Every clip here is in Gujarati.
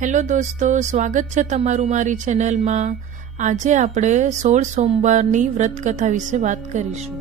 હેલો દોસ્તો, સ્વાગત છે તમારું મારી ચેનલમાં. આજે આપણે સોળ સોમવારની વ્રત કથા વિશે વાત કરીશું.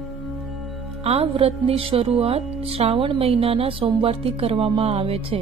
આ વ્રતની શરૂઆત શ્રાવણ મહિનાના સોમવારથી કરવામાં આવે છે.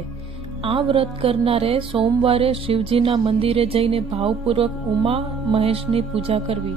આ વ્રત કરનારે સોમવારે શિવજીના મંદિરે જઈને ભાવપૂર્વક ઉમા મહેશની પૂજા કરવી,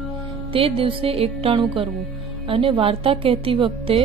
તે દિવસે એકટાણું કરવું અને વાર્તા કહેતી વખતે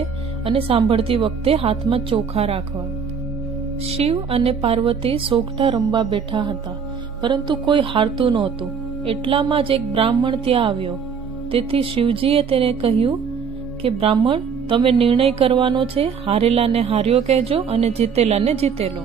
અને સાંભળતી વખતે હાથમાં ચોખા રાખવા. શિવ અને પાર્વતી સોગઠા રમવા બેઠા હતા. પરંતુ કોઈ હારતું નહોતું. એટલામાં જ એક બ્રાહ્મણ ત્યાં આવ્યો. તેથી શિવજીએ તેને કહ્યું કે, બ્રાહ્મણ, તમે નિર્ણય કરવાનો છે. હારેલાને હાર્યો કહેજો અને જીતેલાને જીતેલો.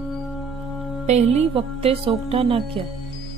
પહેલી વખતે સોગઠા નાખ્યા.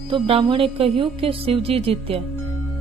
તો બ્રાહ્મણે કહ્યું કે, શિવજી જીત્યા.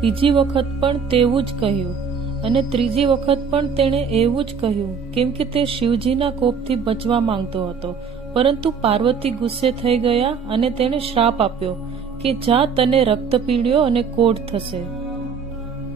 બીજી વખત પણ તેવું જ કહ્યું. અને ત્રીજી વખત પણ તેણે એવું જ કહ્યું, કેમ કે તે શિવજીના કોપથી બચવા માંગતો હતો. પરંતુ પાર્વતી ગુસ્સે થઈ ગયા અને તેણે શ્રાપ આપ્યો કે જા તને રક્ત પીડ્યો અને કોઢ થશે.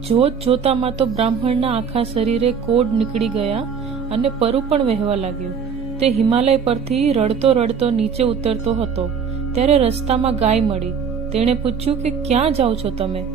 જોત જોતામાં તો બ્રાહ્મણના આખા શરીરે કોઢ નીકળી ગયા અને પરુ પણ વહેવા લાગ્યું. તે હિમાલય પરથી રડતો રડતો નીચે ઉતરતો હતો. ત્યારે રસ્તામાં ગાય મળી. તેણે પૂછ્યું કે ક્યાં જાઓ છો તમે?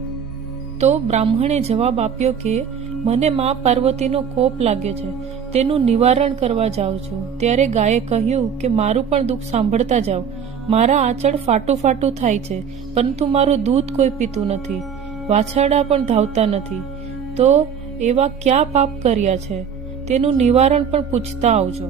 તો બ્રાહ્મણે જવાબ આપ્યો કે મને મા પાર્વતીનો કોપ લાગ્યો છે. તેનું નિવારણ કરવા જાઉં છું. ત્યારે ગાયે કહ્યું કે મારું પણ દુઃખ સાંભળતા જાઓ. મારા આંચળ ફાટું ફાટું થાય છે, પરંતુ મારું દૂધ કોઈ પીતું નથી. વાછરડા પણ ધાવતા નથી. તો એવા ક્યાં પાપ કર્યા છે? તેનું નિવારણ પણ પૂછતા આવજો.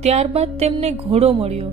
ત્યારબાદ તેમને ઘોડો મળ્યો.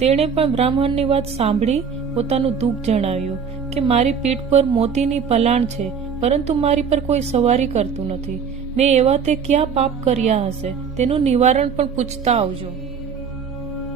તેણે પણ બ્રાહ્મણની વાત સાંભળી પોતાનું દુઃખ જણાવ્યું કે મારી પીઠ પર મોતીની પલાણ છે, પરંતુ મારી પર કોઈ સવારી કરતું નથી. મેં એવા તે ક્યાં પાપ કર્યા હશે? તેનું નિવારણ પણ પૂછતા આવજો.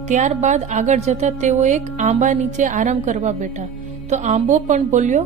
ત્યારબાદ આગળ જતા તેઓ એક આંબા નીચે આરામ કરવા બેઠા. તો આંબો પણ બોલ્યો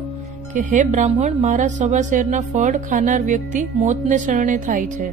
કે, હે બ્રાહ્મણ, મારા સવા શેરના ફળ ખાનાર વ્યક્તિ મોતને શરણે થાય છે.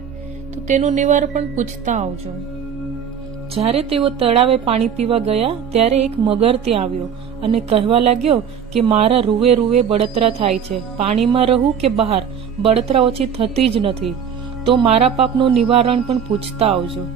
તો તેનું નિવારણ પણ પૂછતા આવજો. જ્યારે તેઓ તળાવે પાણી પીવા ગયા, ત્યારે એક મગર ત્યાં આવ્યો અને કહેવા લાગ્યો કે મારા રૂવે રૂવે બળતરા થાય છે. પાણીમાં રહું કે બહાર? બળતરા ઓછી થતી જ નથી. તો મારા પાપનું નિવારણ પણ પૂછતા આવજો.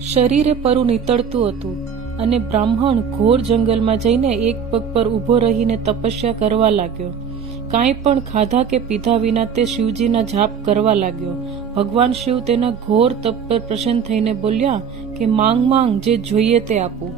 શરીરે પરું નીતળતું હતું અને બ્રાહ્મણ ઘોર જંગલમાં જઈને એક પગ પર ઊભો રહીને તપસ્યા કરવા લાગ્યો. કાંઈ પણ ખાધા કે પીધા વિના તે શિવજીના જાપ કરવા લાગ્યો. ભગવાન શિવ તેના ઘોર તપ પર પ્રસન્ન થઈને બોલ્યા કે, માંગ માંગ, જે જોઈએ તે આપું.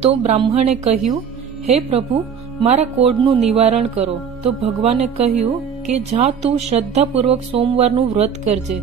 તો બ્રાહ્મણે કહ્યું, હે પ્રભુ, મારા કોડનું નિવારણ કરો. તો ભગવાને કહ્યું કે, જા તું શ્રદ્ધાપૂર્વક સોમવારનું વ્રત કરજે,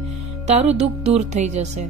તારું દુઃખ દૂર થઈ જશે.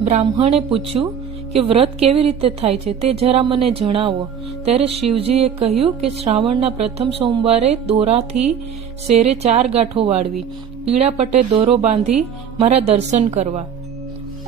બ્રાહ્મણે પૂછ્યું કે વ્રત કેવી રીતે થાય છે તે જરા મને જણાવો. ત્યારે શિવજીએ કહ્યું કે શ્રાવણના પ્રથમ સોમવારે દોરાથી શેરે ચાર ગાંઠો વાળવી. પીળા પટે દોરો બાંધી મારા દર્શન કરવા.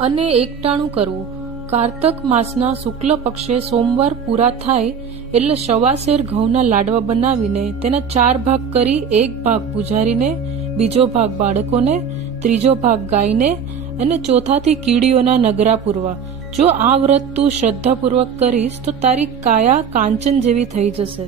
અને એકટાણું કરવું. કાર્તક માસના શુક્લ પક્ષે સોમવાર પૂરા થાય એટલે સવાશેર ઘઉંના લાડવા બનાવીને તેના ચાર ભાગ કરી એક ભાગ પૂજારીને, બીજો ભાગ બાળકોને, ત્રીજો ભાગ ગાયને અને ચોથાથી કીડીઓના નગરા પૂરવા. જો આ વ્રત તું શ્રદ્ધાપૂર્વક કરીશ, તો તારી કાયા કાંચન જેવી થઈ જશે.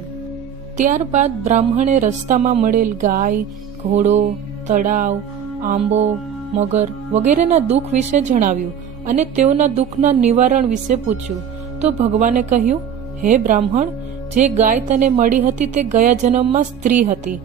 ત્યારબાદ બ્રાહ્મણે રસ્તામાં મળેલ ગાય, ઘોડો, તળાવ, આંબો, મગર વગેરેના દુઃખ વિશે જણાવ્યું અને તેઓના દુઃખના નિવારણ વિશે પૂછ્યું. તો ભગવાને કહ્યું, હે બ્રાહ્મણ, જે ગાય તને મળી હતી તે ગયા જન્મમાં સ્ત્રી હતી.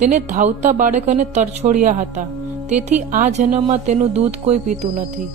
તેને ધાવતા બાળકોને તરછોડ્યા હતા. તેથી આ જન્મમાં તેનું દૂધ કોઈ પીતું નથી.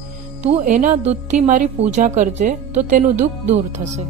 તું એના દૂધથી મારી પૂજા કરજે, તો તેનું દુઃખ દૂર થશે.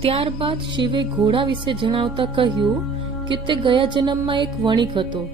ત્યારબાદ શિવે ઘોડા વિશે જણાવતા કહ્યું કે તે ગયા જન્મમાં એક વણિક હતો.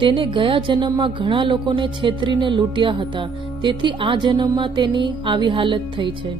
તેને ગયા જન્મમાં ઘણા લોકોને છેતરીને લૂંટ્યા હતા. તેથી આ જન્મમાં તેની આવી હાલત થઈ છે.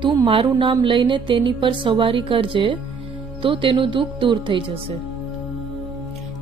તું મારું નામ લઈને તેની પર સવારી કરજે, તો તેનું દુઃખ દૂર થઈ જશે.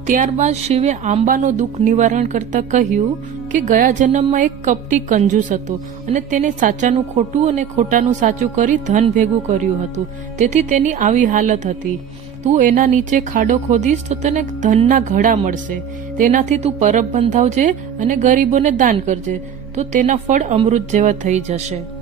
ત્યારબાદ શિવે આંબાનો દુઃખ નિવારણ કરતા કહ્યું કે ગયા જન્મમાં એક કપટી કંજૂસ હતો અને તેને સાચાનું ખોટું અને ખોટાનું સાચું કરી ધન ભેગું કર્યું હતું. તેથી તેની આવી હાલત હતી. તું એના નીચે ખાડો ખોદીશ તો તને ધનના ઘડા મળશે. તેનાથી તું પરબ બંધાવજે અને ગરીબોને દાન કરજે. તો તેના ફળ અમૃત જેવા થઈ જશે.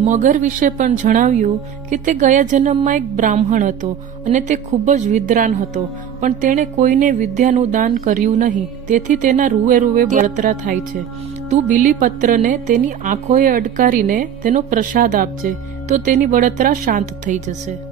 મગર વિશે પણ જણાવ્યું કે તે ગયા જન્મમાં એક બ્રાહ્મણ હતો અને તે ખૂબ જ વિદ્વાન હતો પણ તેણે કોઈને વિદ્યાનું દાન કર્યું નહીં. તેથી તેના રૂએ રૂએ બળતરા થાય છે. તું બિલીપત્રને તેની આંખોએ અડકારીને તેનો પ્રસાદ આપજે તો તેની બળતરા શાંત થઈ જશે.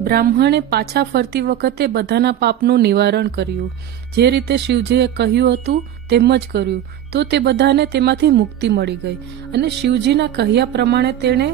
બ્રાહ્મણે પાછા ફરતી વખતે બધાના પાપનું નિવારણ કર્યું. જે રીતે શિવજીએ કહ્યું હતું તેમ જ કર્યું. તો તે બધાને તેમાંથી મુક્તિ મળી ગઈ અને શિવજીના કહ્યા પ્રમાણે તેણે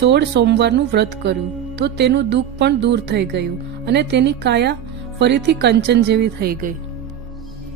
સોળ સોમવારનું વ્રત કર્યું. તો તેનું દુઃખ પણ દૂર થઈ ગયું અને તેની કાયા ફરીથી કંચન જેવી થઈ ગઈ.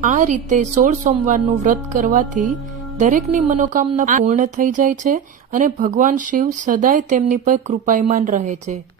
આ રીતે સોળ સોમવારનું વ્રત કરવાથી દરેકની મનોકામના પૂર્ણ થઈ જાય છે અને ભગવાન શિવ સદાય તેમની પર કૃપાયમાન રહે છે.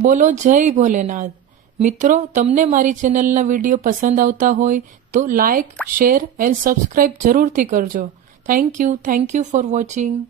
બોલો, જય ભોલેનાથ. મિત્રો, તમને મારી ચેનલના વીડિયો પસંદ આવતા હોય તો લાઇક શેર એન્ડ સબસ્ક્રાઇબ જરૂરથી કરજો. Thank you thank you for watching